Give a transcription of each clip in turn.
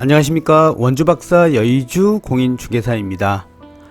안녕하십니까 원주박사 여의주 공인중개사입니다.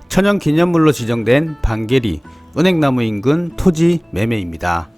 천연기념물로 지정된 반계리 은행나무 인근 토지 매매입니다.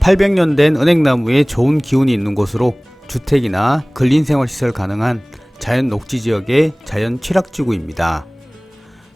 800년 된 은행나무에 좋은 기운이 있는 곳으로 주택이나 근린생활시설 가능한 자연 녹지 지역의 자연 취락지구입니다.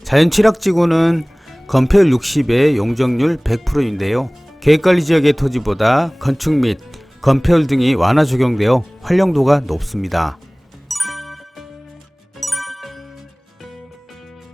자연 취락지구는 건폐율 60에 용적률 100%인데요. 계획관리 지역의 토지보다 건축 및 건폐율 등이 완화 적용되어 활용도가 높습니다.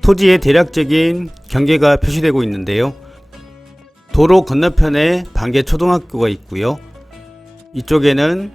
토지의 대략적인 경계가 표시되고 있는데요. 도로 건너편에 반개 초등학교가 있고요. 이쪽에는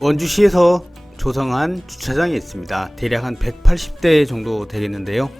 원주시에서 조성한 주차장이 있습니다. 대략 한 180대 정도 되겠는데요.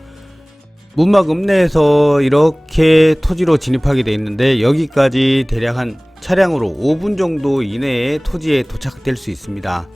문막 읍내에서 이렇게 토지로 진입하게 되어 있는데 여기까지 대략 한 차량으로 5분 정도 이내에 토지에 도착될 수 있습니다.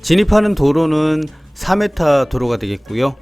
진입하는 도로는 4m 도로가 되겠고요.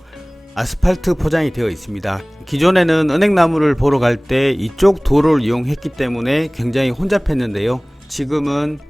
아스팔트 포장이 되어 있습니다. 기존에는 은행나무를 보러 갈 때 이쪽 도로를 이용했기 때문에 굉장히 혼잡했는데요. 지금은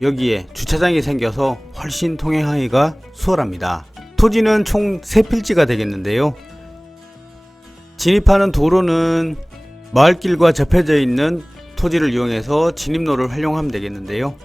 여기에 주차장이 생겨서 훨씬 통행하기가 수월합니다. 토지는 총 3필지가 되겠는데요. 진입하는 도로는 마을길과 접해져 있는 토지를 이용해서 진입로를 활용하면 되겠는데요.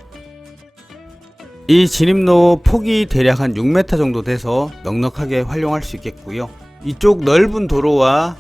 이 진입로 폭이 대략 한 6m 정도 돼서 넉넉하게 활용할 수 있겠고요. 이쪽 넓은 도로와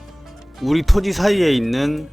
우리 토지 사이에 있는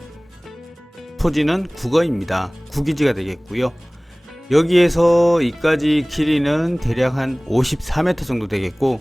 토지는 국어입니다. 국유지가 되겠고요. 여기에서 이까지 길이는 대략 한 54m 정도 되겠고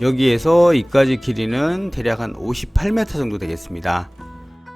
여기에서 이까지 길이는 대략 한 58m 정도 되겠습니다.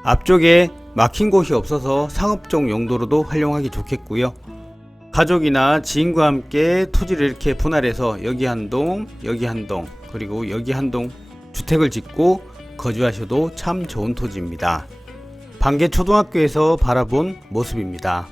앞쪽에 막힌 곳이 없어서 상업적 용도로도 활용하기 좋겠고요. 가족이나 지인과 함께 토지를 이렇게 분할해서 여기 한 동, 여기 한 동, 그리고 여기 한 동 주택을 짓고 거주하셔도 참 좋은 토지입니다. 반개 초등학교에서 바라본 모습입니다.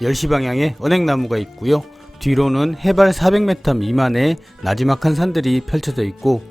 10시 방향에 은행나무가 있고요. 뒤로는 해발 400m 미만의 나지막한 산들이 펼쳐져 있고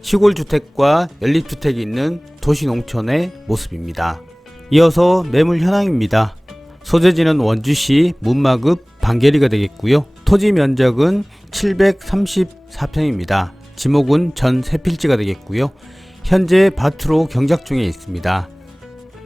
시골 주택과 연립 주택이 있는 도시 농촌의 모습입니다. 이어서 매물 현황입니다. 소재지는 원주시 문마급 반계리가 되겠고요. 토지 면적은 734평입니다. 지목은 전 3필지가 되겠고요. 현재 밭으로 경작 중에 있습니다.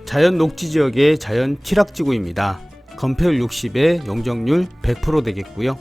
자연 녹지 지역의 자연 취락지구입니다. 건폐율 60에 용적률 100% 되겠고요.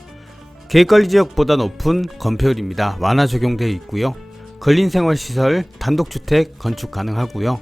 계획관리 지역보다 높은 건폐율입니다. 완화 적용되어 있고요. 근린생활시설 단독주택 건축 가능하고요.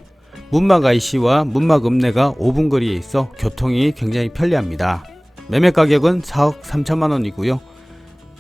문막 IC와 문막 읍내가 5분 거리에 있어 교통이 굉장히 편리합니다. 매매 가격은 4억 3천만 원이고요.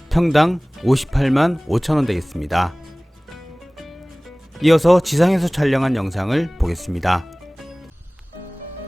평당 58만 5천 원 되겠습니다. 이어서 지상에서 촬영한 영상을 보겠습니다.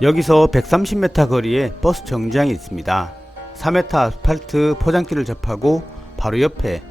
여기서 130m 거리에 버스 정류장이 있습니다. 4m 아스팔트 포장길을 접하고 바로 옆에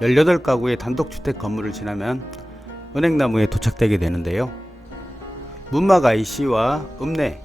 18가구의 단독주택 건물을 지나면 은행나무에 도착되게 되는데요. 문막 IC와 읍내,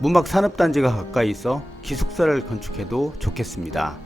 문막 산업단지가 가까이 있어 기숙사를 건축해도 좋겠습니다.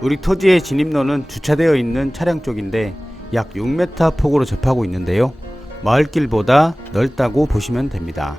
우리 토지의 진입로는 주차되어 있는 차량 쪽인데 약 6m 폭으로 접하고 있는데요. 마을길보다 넓다고 보시면 됩니다.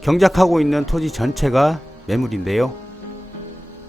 경작하고 있는 토지 전체가 매물인데요.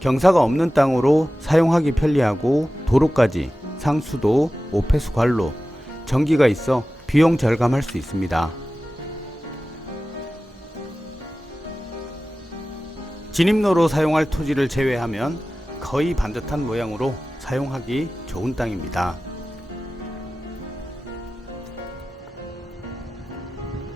경사가 없는 땅으로 사용하기 편리하고 도로까지 상수도, 오폐수 관로, 전기가 있어 비용 절감할 수 있습니다. 진입로로 사용할 토지를 제외하면 거의 반듯한 모양으로 사용하기 좋은 땅입니다.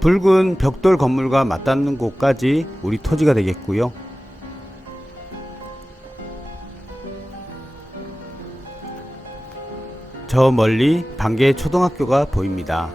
붉은 벽돌 건물과 맞닿는 곳까지 우리 토지가 되겠고요. 저 멀리 반개 초등학교가 보입니다.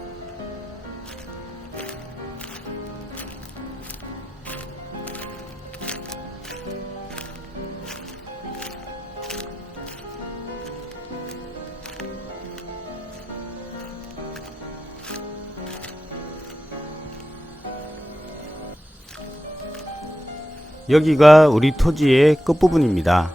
여기가 우리 토지의 끝부분입니다.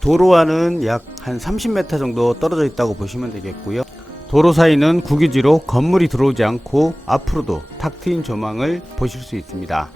도로와는 약 한 30m 정도 떨어져 있다고 보시면 되겠고요. 도로 사이는 국유지로 건물이 들어오지 않고 앞으로도 탁 트인 조망을 보실 수 있습니다.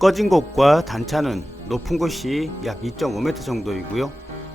꺼진 곳과 단차는 높은 곳이 약 2.5m 정도이고요.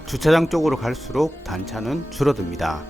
주차장 쪽으로 갈수록 단차는 줄어듭니다.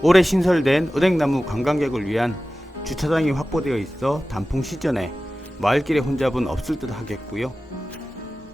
올해 신설된 은행나무 관광객을 위한 주차장이 확보되어 있어 단풍 시즌에 마을길에 혼잡은 없을 듯 하겠고요.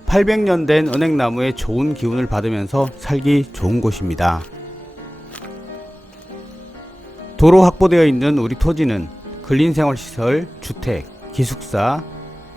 800년 된 은행나무의 좋은 기운을 받으면서 살기 좋은 곳입니다. 도로 확보되어 있는 우리 토지는 근린생활시설, 주택, 기숙사,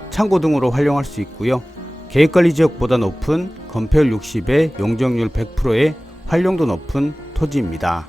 창고 등으로 활용할 수 있고요. 계획관리 지역보다 높은 건폐율 60에 용적률 100%의 활용도 높은 토지입니다.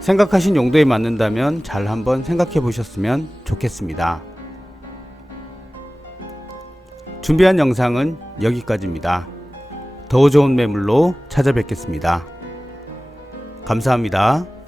생각하신 용도에 맞는다면 잘 한번 생각해 보셨으면 좋겠습니다. 준비한 영상은 여기까지입니다. 더 좋은 매물로 찾아뵙겠습니다. 감사합니다.